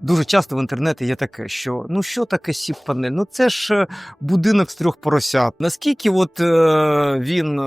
дуже часто в інтернеті є таке, що ну що таке сіп-панель? Ну це ж е, будинок з трьох поросят. Наскільки от е, він е,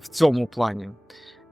в цьому плані?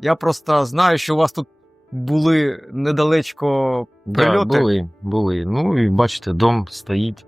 Я просто знаю, що у вас тут були недалечко Да, прильоти. були, були. Ну і бачите, дом стоїть,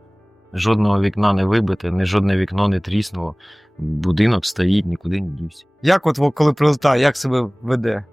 жодного вікна не вибите, ні жодне вікно не тріснуло. Будинок стоїть, нікуди не дівся. Як от коли прилетає, як себе веде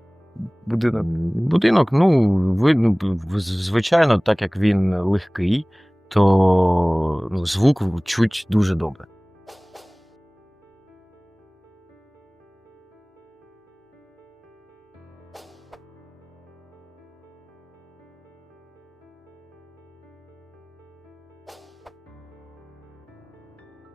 будинок? Будинок, ну, ви, ну, звичайно, так як він легкий, то ну, звук чуть дуже добре.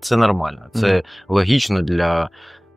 Це нормально, це логічно для,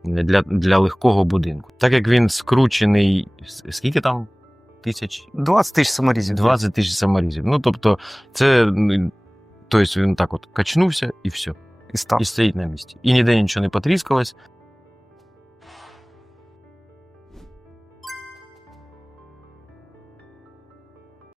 для, для легкого будинку. Так як він скручений, скільки там тисяч? 20 тисяч саморізів. 20 тисяч саморізів. Ну, тобто, це. Тобто він так от качнувся і все. і став. І стоїть на місці. І ніде нічого не потріскалось.